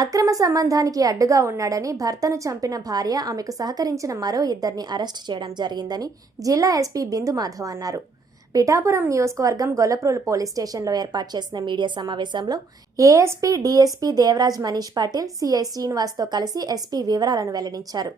అక్రమ సంబంధానికి అడ్డుగా ఉన్నాడని భర్తను చంపిన భార్య ఆమెకు సహకరించిన మరో ఇద్దరిని అరెస్టు చేయడం జరిగిందని జిల్లా ఎస్పీ బిందు మాధవ్ అన్నారు. పిఠాపురం నియోజకవర్గం గొల్లప్రోలు పోలీస్ స్టేషన్లో ఏర్పాటు చేసిన మీడియా సమావేశంలో ASP DSP Devaraj Manish Patil CI శ్రీనివాస్తో కలిసి ఎస్పీ వివరాలను వెల్లడించారు.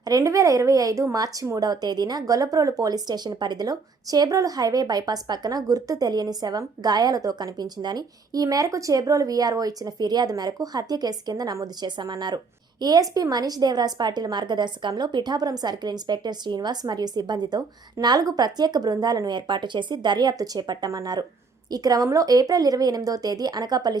రెండు వేల ఇరవై ఐదు మార్చి మూడవ తేదీన గొల్లప్రోలు పోలీస్ స్టేషన్ పరిధిలో చేబ్రోలు హైవే బైపాస్ పక్కన గుర్తు తెలియని శవం గాయాలతో కనిపించిందని ఈ మేరకు చేబ్రోలు వీఆర్ఓ ఇచ్చిన ఫిర్యాదు మేరకు హత్య కేసు కింద నమోదు చేశామన్నారు. ఏఎస్పీ మనీష్ దేవరాజ్ పాటిల్ మార్గదర్శకంలో పిఠాపురం సర్కిల్ ఇన్స్పెక్టర్ శ్రీనివాస్ మరియు సిబ్బందితో నాలుగు ప్రత్యేక బృందాలను ఏర్పాటు చేసి దర్యాప్తు చేపట్టామన్నారు. ఈ క్రమంలో ఏప్రిల్ ఇరవై ఎనిమిదో తేదీ అనకాపల్లి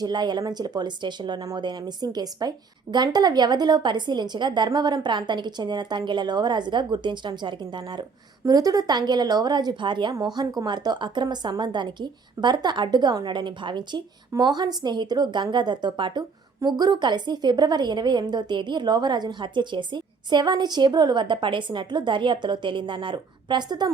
జిల్లా యలమంచిలి పోలీస్ స్టేషన్లో నమోదైన మిస్సింగ్ కేసుపై గంటల వ్యవధిలో పరిశీలించగా ధర్మవరం ప్రాంతానికి చెందిన తంగేల లోవరాజుగా గుర్తించడం జరిగిందన్నారు. మృతుడు తంగేల లోవరాజు భార్య మోహన్ కుమార్తో అక్రమ సంబంధానికి భర్త అడ్డుగా ఉన్నాడని భావించి మోహన్ స్నేహితుడు గంగాధర్తో పాటు ముగ్గురు కలిసి ఫిబ్రవరి ఇరవై ఎనిమిదో తేదీ లోవరాజును హత్య చేసి శవాన్ని చేబ్రోలు వద్ద పడేసినట్లు దర్యాప్తులో తేలిందన్నారు. ప్రస్తుతం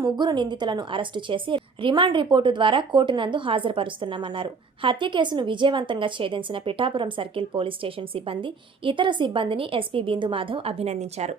ముగ్గురు నిందితులను అరెస్టు చేసి రిమాండ్ రిపోర్టు ద్వారా కోర్టు నందు హాజరుపరుస్తున్నామన్నారు. హత్య కేసును విజయవంతంగా ఛేదించిన పిఠాపురం సర్కిల్ పోలీస్ స్టేషన్ సిబ్బంది ఇతర సిబ్బందిని ఎస్పీ బిందు మాధవ్ అభినందించారు.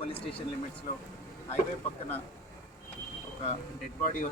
పోలీస్ స్టేషన్ లిమిట్స్లో హైవే పక్కన ఒక డెడ్ బాడీ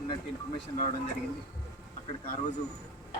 ఉన్నట్టు ఇన్ఫర్మేషన్ రావడం జరిగింది. అక్కడికి ఆ రోజు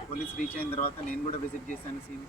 పోలీస్ రీచ్ అయిన తర్వాత నేను కూడా విజిట్ చేశాను సీన్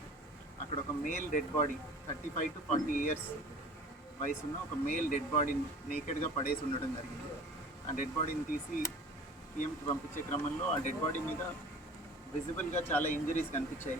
అక్కడ ఒక male dead body thirty five to forty years వయసు ఉన్న ఒక మేల్ డెడ్ బాడీని నేకెడ్గా పడేసి ఉండడం జరిగింది. ఆ డెడ్ బాడీని తీసి పిఎంకి పంపించే క్రమంలో ఆ డెడ్ బాడీ మీద విజిబుల్గా చాలా ఇంజరీస్ కనిపించాయి.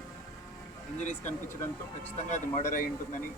ఇంజరీస్ కనిపించడంతో ఖచ్చితంగా అది మర్డర్ అయి ఉంటుందని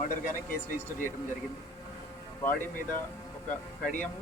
మర్డర్గానే కేసు రిజిస్టర్ చేయడం జరిగింది. బాడీ మీద ఒక కడియము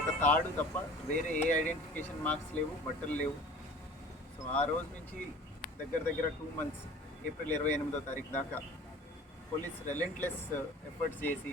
ఒక తాడు తప్ప వేరే ఏ ఐడెంటిఫికేషన్ మార్క్స్ లేవు బట్టలు లేవు. సో ఆ రోజు నుంచి దగ్గర దగ్గర టూ మంత్స్ ఏప్రిల్ ఇరవై ఎనిమిదో తారీఖు దాకా పోలీస్ రెలెంట్లెస్ ఎఫర్ట్స్ చేసి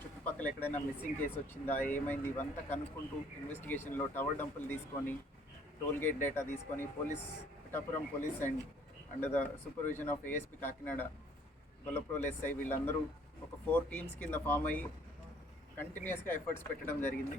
చుట్టుపక్కల ఎక్కడైనా మిస్సింగ్ కేసు వచ్చిందా ఏమైంది ఇవంతా కనుక్కుంటూ ఇన్వెస్టిగేషన్లో టవర్ డంపులు తీసుకొని టోల్గేట్ డేటా తీసుకొని police Pithapuram police and under the supervision of ASP Kakinada Gollaprolu SI వీళ్ళందరూ ఒక ఫోర్ టీమ్స్ కింద ఫామ్ అయ్యి కంటిన్యూస్గా ఎఫర్ట్స్ పెట్టడం జరిగింది.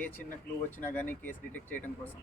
ఏ చిన్న క్లూ వచ్చినా కానీ కేసు డిటెక్ట్ చేయడం కోసం.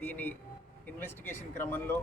దీని ఇన్వెస్టిగేషన్ క్రమంలో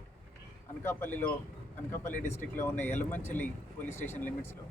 అనకాపల్లిలో అనకాపల్లి డిస్టిక్లో ఉన్న ఎలమంచలి పోలీస్ స్టేషన్ లిమిట్స్లో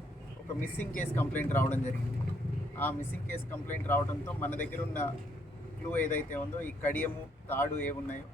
ఒక మిస్సింగ్ కేసు కంప్లైంట్ రావడం జరిగింది. ఆ మిస్సింగ్ కేసు కంప్లైంట్ రావడంతో మన దగ్గర ఉన్న క్లూ ఏదైతే ఉందో ఈ కడియము తాడు ఏమున్నాయో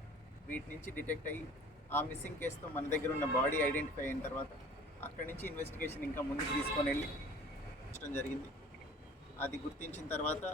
వీటి నుంచి డిటెక్ట్ అయ్యి ఆ మిస్సింగ్ కేసుతో మన దగ్గర ఉన్న బాడీ ఐడెంటిఫై అయిన తర్వాత అక్కడి నుంచి ఇన్వెస్టిగేషన్ ఇంకా ముందుకు తీసుకొని వెళ్ళి ఉంచడం జరిగింది. అది గుర్తించిన తర్వాత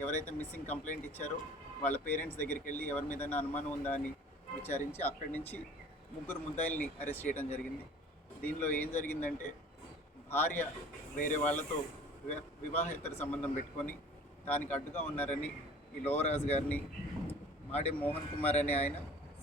ఎవరైతే మిస్సింగ్ కంప్లైంట్ ఇచ్చారో వాళ్ళ పేరెంట్స్ దగ్గరికి వెళ్ళి ఎవరి మీద అనుమానం ఉందా అని విచారించి అక్కడి నుంచి ముగ్గురు ముద్దాయిల్ని అరెస్ట్ చేయడం జరిగింది. దీనిలో ఏం జరిగిందంటే భార్య వేరే వాళ్ళతో వివా- వివాహేతర సంబంధం పెట్టుకొని దానికి అడ్డుగా ఉన్నారని ఈ లోవరాజు గారిని మాడే మోహన్ కుమార్ అనే ఆయన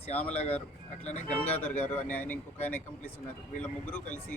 శ్యామల గారు అట్లనే గంగాధర్ గారు అనే ఆయన ఇంకొక ఆయన కంప్లీస్ ఉన్నారు. వీళ్ళ ముగ్గురు కలిసి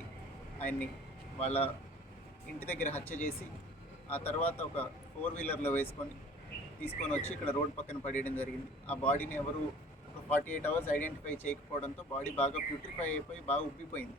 ఆయన్ని వాళ్ళ ఇంటి దగ్గర హత్య చేసి ఆ తర్వాత ఒక ఫోర్ వీలర్లో వేసుకొని తీసుకొని వచ్చి ఇక్కడ రోడ్ పక్కన పడేయడం జరిగింది. ఆ బాడీని ఎవరు ఒక ఫార్టీ ఎయిట్ అవర్స్ ఐడెంటిఫై చేయకపోవడంతో బాడీ బాగా ప్యూట్రిఫై అయిపోయి బాగా ఉబ్బిపోయింది.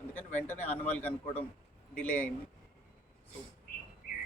అందుకని వెంటనే ఆనవాళ్ళు కనుక్కోవడం డిలే అయింది. So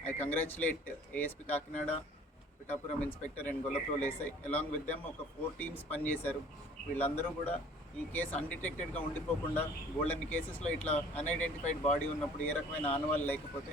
I congratulate ASP Kakinada Pithapuram inspector and Gollaprolu SI along with them ఒక ఫోర్ టీమ్స్ పనిచేశారు. వీళ్ళందరూ కూడా ఈ కేసు అన్డిటెక్టెడ్గా ఉండిపోకుండా గోల్డెన్ కేసెస్లో ఇట్లా అన్ఐడెంటిఫైడ్ బాడీ ఉన్నప్పుడు ఏ రకమైన ఆనవాళ్ళు లేకపోతే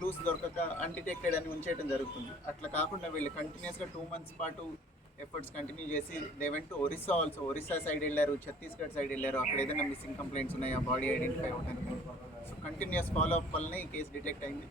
క్లూస్ దొరకక అన్డిటెక్టెడ్ అని ఉంచేయడం జరుగుతుంది. అట్లా కాకుండా వీళ్ళు కంటిన్యూస్గా టూ మంత్స్ పాటు ఎఫర్ట్స్ కంటిన్యూ చేసి they went Orissa also Orissa side వెళ్ళారు ఛత్తీస్గఢ్ సైడ్ వెళ్ళారు. అక్కడ ఏదైనా మిస్సింగ్ కంప్లైంట్స్ ఉన్నాయా? బాడీ ఐడెంటిఫై అవ్వడానికి సో కంటిన్యూస్ ఫాలో అప్ వల్లనే ఈ కేసు డిటెక్ట్ అయింది.